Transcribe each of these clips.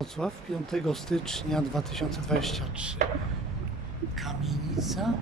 Wrocław 5 stycznia 2023. Kamienica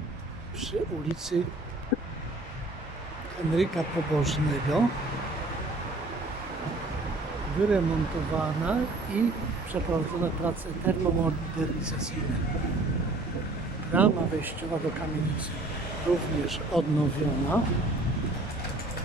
przy ulicy Henryka Pobożnego wyremontowana i przeprowadzone prace termomodernizacyjne. Brama wejściowa do kamienicy również odnowiona.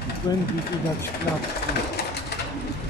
W głębi widać klatkę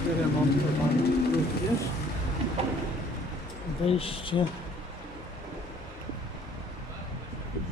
wyremontowaną również wejście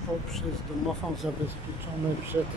poprzez domofon zabezpieczone przed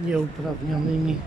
nieuprawnionymi,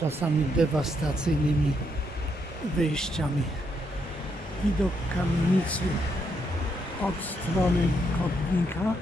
czasami dewastacyjnymi wyjściami. Widok kamienicy od strony chodnika.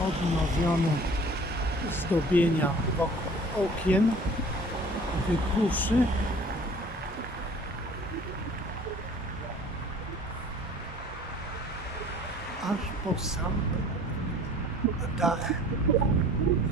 Odnowione zdobienia wokół okien wykuszy. Aż po sam dach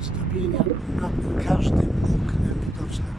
zdobienia nad każdym oknem widocznym.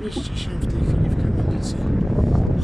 Mieści się w tej chwili w kamienicy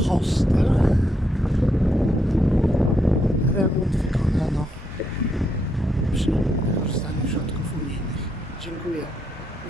hostel. Remont wykonano przy wykorzystaniu środków unijnych. Dziękuję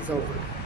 is over.